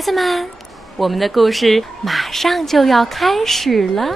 孩子们，我们的故事马上就要开始了。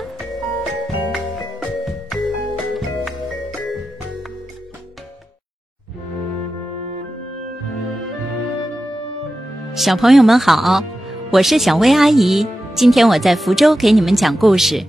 小朋友们好，我是小薇阿姨。今天我在福州给你们讲故事。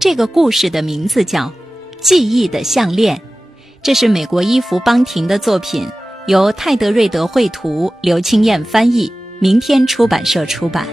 这个故事的名字叫《记忆的项链》，这是美国伊芙邦廷的作品，由泰德瑞德绘图，刘青燕翻译。明天出版社出版。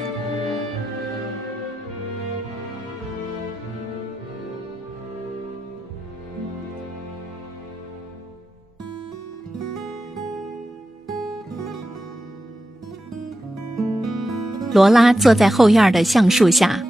罗拉坐在后院的橡树下，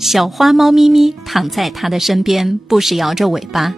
小花猫咪咪躺在她的身边，不时摇着尾巴。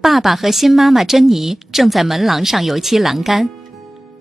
爸爸和新妈妈珍妮正在门廊上油漆栏杆。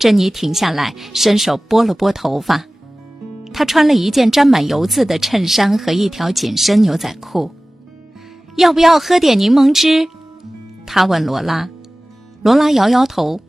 珍妮停下来，伸手拨了拨头发。她穿了一件沾满油渍的衬衫和一条紧身牛仔裤。要不要喝点柠檬汁？她问罗拉。罗拉摇摇头。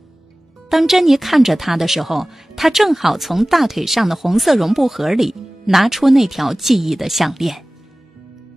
当珍妮看着她的时候，她正好从大腿上的红色绒布盒里拿出那条记忆的项链。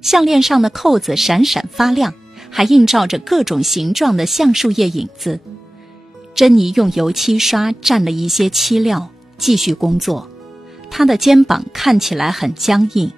项链上的扣子闪闪发亮，还映照着各种形状的橡树叶影子。珍妮用油漆刷蘸了一些漆料，继续工作。她的肩膀看起来很僵硬。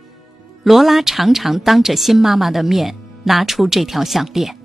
罗拉常常当着新妈妈的面拿出这条项链。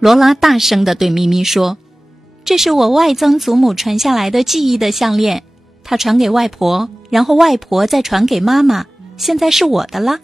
罗拉大声地对咪咪说：“这是我外曾祖母传下来的记忆的项链，她传给外婆，然后外婆再传给妈妈，现在是我的了。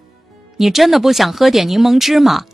你真的不想喝点柠檬汁吗？”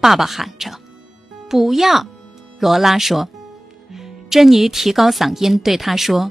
爸爸喊着。“不要。”罗拉说。珍妮提高嗓音对他说：“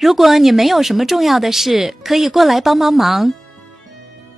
如果你没有什么重要的事，可以过来帮帮忙。”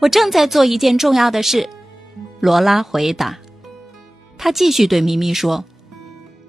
我正在做一件重要的事，罗拉回答。他继续对咪咪说：“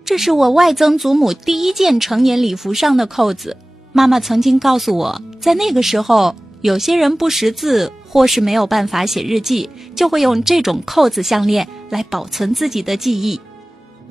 这是我外曾祖母第一件成年礼服上的扣子。妈妈曾经告诉我，在那个时候，有些人不识字或是没有办法写日记，就会用这种扣子项链来保存自己的记忆。”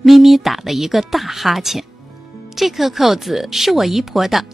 咪咪打了一个大哈欠。这颗扣子是我姨婆的，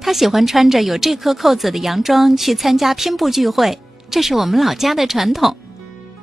她喜欢穿着有这颗扣子的洋装去参加拼布聚会，这是我们老家的传统。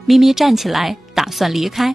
咪咪站起来打算离开，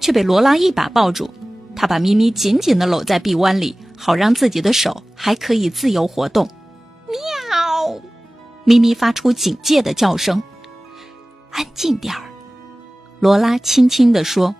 却被罗拉一把抱住。他把咪咪紧紧地搂在臂弯里，好让自己的手还可以自由活动。喵！咪咪发出警戒的叫声。安静点儿，罗拉轻轻地说：“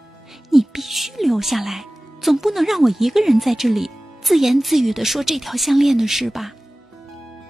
你必须留下来，总不能让我一个人在这里。”自言自语地说：“这条项链的事吧。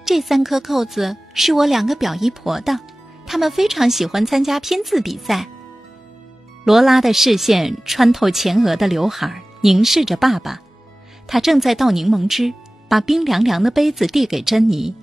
这三颗扣子是我两个表姨婆的，她们非常喜欢参加拼字比赛。”罗拉的视线穿透前额的刘海，凝视着爸爸。他正在倒柠檬汁，把冰凉凉的杯子递给珍妮，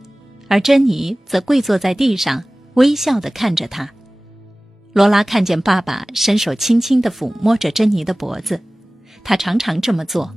而珍妮则跪坐在地上，微笑地看着他。罗拉看见爸爸伸手轻轻地抚摸着珍妮的脖子，他常常这么做。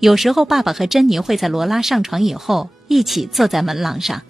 有时候，爸爸和珍妮会在罗拉上床以后一起坐在门廊上。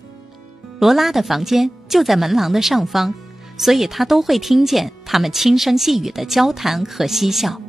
罗拉的房间就在门廊的上方，所以他都会听见他们轻声细语的交谈和嬉笑。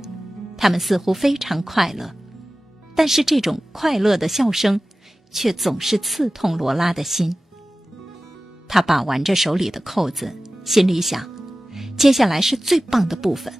他们似乎非常快乐，但是这种快乐的笑声，却总是刺痛罗拉的心。他把玩着手里的扣子，心里想：接下来是最棒的部分，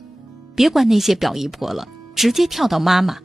别管那些表姨婆了，直接跳到妈妈。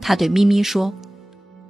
他对咪咪说：“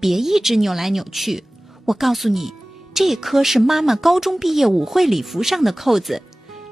别一直扭来扭去。我告诉你，这颗是妈妈高中毕业舞会礼服上的扣子，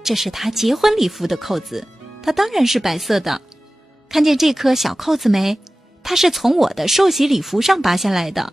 这是她结婚礼服的扣子。它当然是白色的。看见这颗小扣子没？它是从我的寿喜礼服上拔下来的。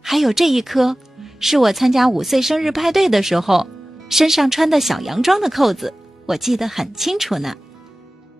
还有这一颗，是我参加五岁生日派对的时候身上穿的小洋装的扣子，我记得很清楚呢。”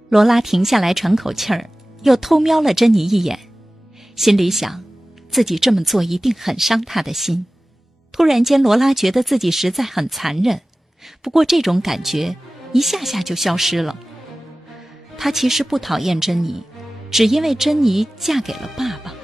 罗拉停下来喘口气儿，又偷瞄了珍妮一眼。心里想，自己这么做一定很伤他的心。突然间，罗拉觉得自己实在很残忍。不过，这种感觉一下下就消失了。他其实不讨厌珍妮，只因为珍妮嫁给了爸爸。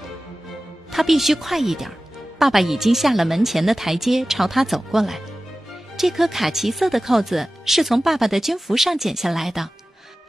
他必须快一点。爸爸已经下了门前的台阶，朝他走过来。这颗卡其色的扣子是从爸爸的军服上剪下来的。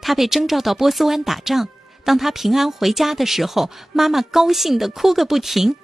他被征召到波斯湾打仗。当他平安回家的时候，妈妈高兴的哭个不停，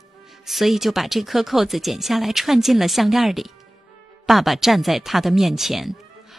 所以就把这颗扣子剪下来串进了项链里。爸爸站在他的面前，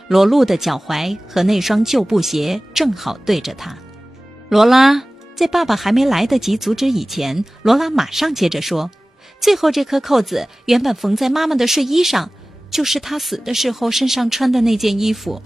裸露的脚踝和那双旧布鞋正好对着他。罗拉在爸爸还没来得及阻止以前，罗拉马上接着说：“最后这颗扣子原本缝在妈妈的睡衣上，就是她死的时候身上穿的那件衣服。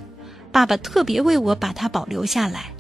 爸爸特别为我把它保留下来。”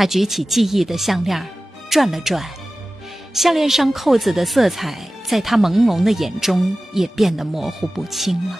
他举起记忆的项链，转了转，项链上扣子的色彩在他朦胧的眼中也变得模糊不清了。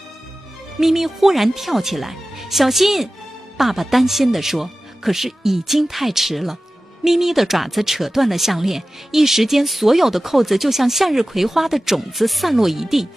咪咪忽然跳起来，小心！爸爸担心地说。可是已经太迟了。咪咪的爪子扯断了项链，一时间，所有的扣子就像向日葵花的种子散落一地。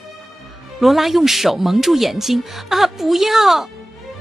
罗拉用手蒙住眼睛，啊，不要！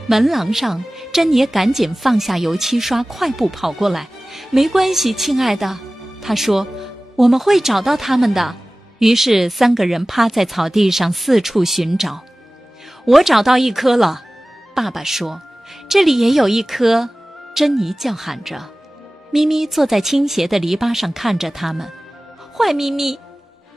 门廊上，珍妮赶紧放下油漆刷，快步跑过来。没关系，亲爱的，他说，我们会找到他们的。于是，三个人趴在草地上四处寻找。我找到一颗了，爸爸说，这里也有一颗。珍妮叫喊着。咪咪坐在倾斜的篱笆上看着他们。坏咪咪，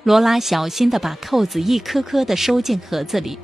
罗拉小心地把扣子一颗颗地收进盒子里。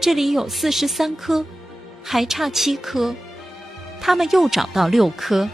这里有四十三颗，还差七颗。他们又找到六颗，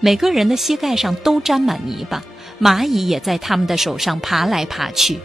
每个人的膝盖上都沾满泥巴，蚂蚁也在他们的手上爬来爬去。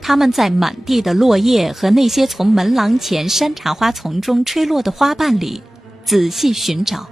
他们在满地的落叶和那些从门廊前山茶花丛中吹落的花瓣里仔细寻找。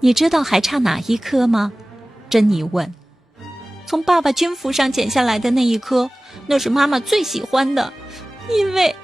你知道还差哪一颗吗？珍妮问。从爸爸军服上剪下来的那一颗，那是妈妈最喜欢的，因为，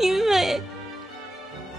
因为，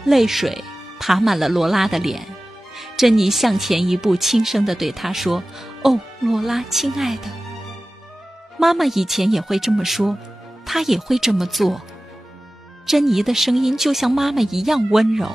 泪水爬满了罗拉的脸。珍妮向前一步，轻声的对他说：“哦，罗拉，亲爱的，妈妈以前也会这么说，她也会这么做。”珍妮的声音就像妈妈一样温柔，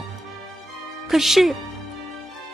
可是。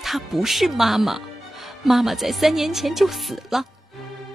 她不是妈妈，妈妈在三年前就死了。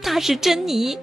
她是珍妮。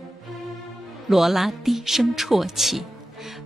罗拉低声啜泣，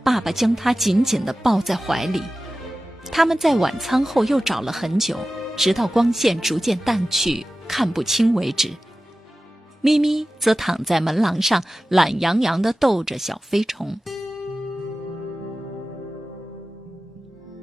爸爸将她紧紧地抱在怀里。他们在晚餐后又找了很久，直到光线逐渐淡去，看不清为止。咪咪则躺在门廊上，懒洋洋地逗着小飞虫。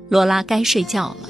罗拉该睡觉了。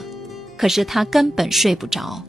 可是他根本睡不着。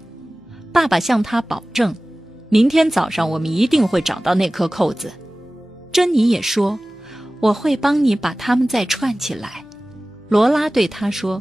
爸爸向他保证，明天早上我们一定会找到那颗扣子。珍妮也说，我会帮你把它们再串起来。罗拉对他说：“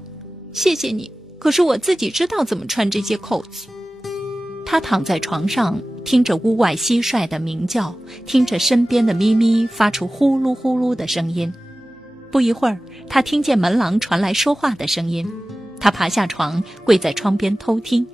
谢谢你。”可是我自己知道怎么穿这些扣子。他躺在床上，听着屋外蟋蟀的鸣叫，听着身边的咪咪发出呼噜呼噜的声音。不一会儿，他听见门廊传来说话的声音。他爬下床，跪在窗边偷听。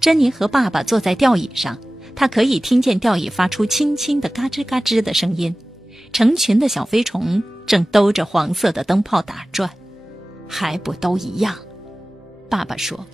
珍妮和爸爸坐在吊椅上，他可以听见吊椅发出轻轻的嘎吱嘎吱的声音。成群的小飞虫正兜着黄色的灯泡打转，还不都一样？爸爸说：“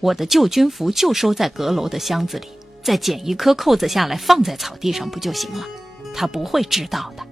我的旧军服就收在阁楼的箱子里，再剪一颗扣子下来放在草地上不就行了？他不会知道的。”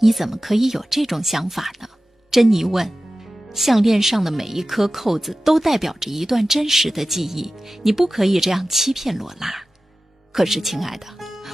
你怎么可以有这种想法呢？珍妮问。项链上的每一颗扣子都代表着一段真实的记忆，你不可以这样欺骗罗拉。可是，亲爱的，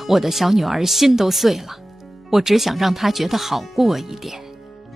我的小女儿心都碎了，我只想让她觉得好过一点。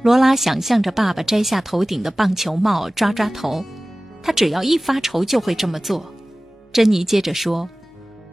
罗拉想象着爸爸摘下头顶的棒球帽，抓抓头，他只要一发愁就会这么做。珍妮接着说：“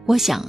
我想，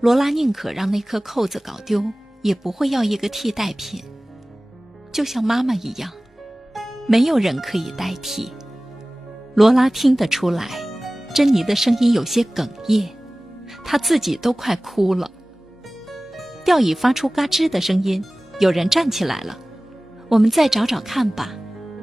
罗拉宁可让那颗扣子搞丢，也不会要一个替代品，就像妈妈一样。”没有人可以代替。罗拉听得出来，珍妮的声音有些哽咽，她自己都快哭了。吊椅发出嘎吱的声音，有人站起来了。我们再找找看吧，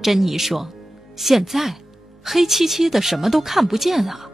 珍妮说。现在，黑漆漆的，什么都看不见啊。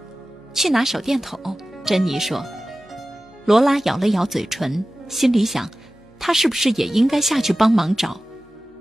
去拿手电筒，珍妮说。罗拉咬了咬嘴唇，心里想，她是不是也应该下去帮忙找？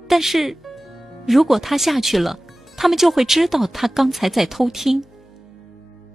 但是。如果他下去了，他们就会知道他刚才在偷听。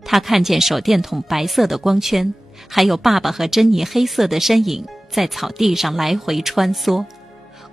他看见手电筒白色的光圈，还有爸爸和珍妮黑色的身影在草地上来回穿梭，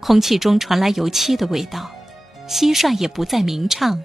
空气中传来油漆的味道。蟋蟀也不再鸣唱，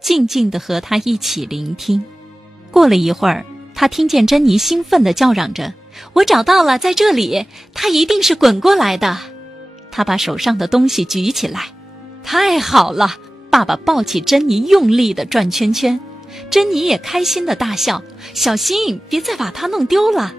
静静地和他一起聆听。过了一会儿，他听见珍妮兴奋地叫嚷着：“我找到了，在这里，它一定是滚过来的。他把手上的东西举起来，太好了！爸爸抱起珍妮，用力的转圈圈，珍妮也开心的大笑。小心，别再把它弄丢了。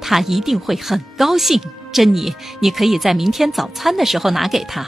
他一定会很高兴。珍妮，你可以在明天早餐的时候拿给他。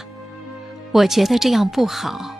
我觉得这样不好，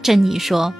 珍妮说，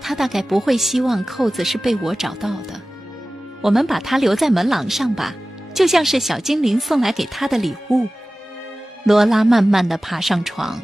他大概不会希望扣子是被我找到的。我们把它留在门廊上吧，就像是小精灵送来给他的礼物。罗拉慢慢地爬上床，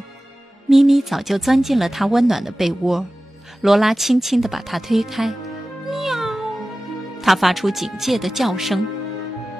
咪咪早就钻进了他温暖的被窝。罗拉轻轻地把它推开，喵！它发出警戒的叫声。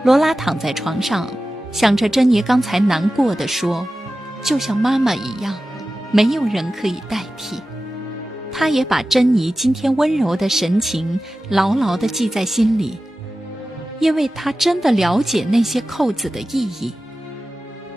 罗拉躺在床上，想着珍妮刚才难过的说：“就像妈妈一样，没有人可以代替。”他也把珍妮今天温柔的神情牢牢地记在心里，因为他真的了解那些扣子的意义。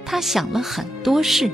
他想了很多事，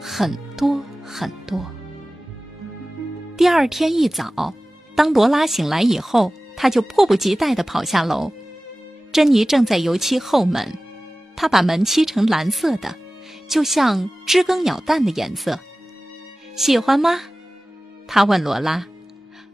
很多很多。第二天一早，当罗拉醒来以后，他就迫不及待地跑下楼。珍妮正在油漆后门，他把门漆成蓝色的，就像知更鸟蛋的颜色。喜欢吗？他问罗拉。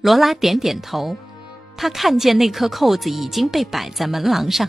罗拉点点头。他看见那颗扣子已经被摆在门廊上。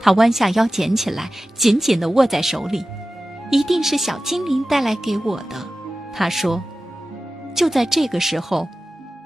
他弯下腰捡起来，紧紧地握在手里。一定是小精灵带来给我的，他说。就在这个时候，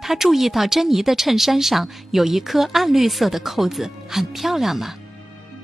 他注意到珍妮的衬衫上有一颗暗绿色的扣子，很漂亮呢。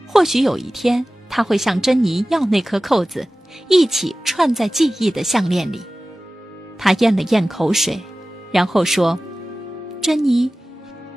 或许有一天，他会向珍妮要那颗扣子，一起串在记忆的项链里。他咽了咽口水，然后说：“珍妮，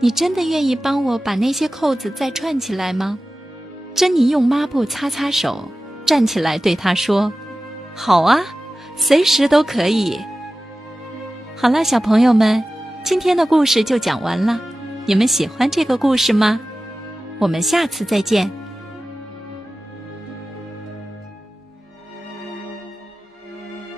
你真的愿意帮我把那些扣子再串起来吗？”珍妮用抹布擦擦手，站起来对他说：“好啊，随时都可以。”好了，小朋友们，今天的故事就讲完了。你们喜欢这个故事吗？我们下次再见。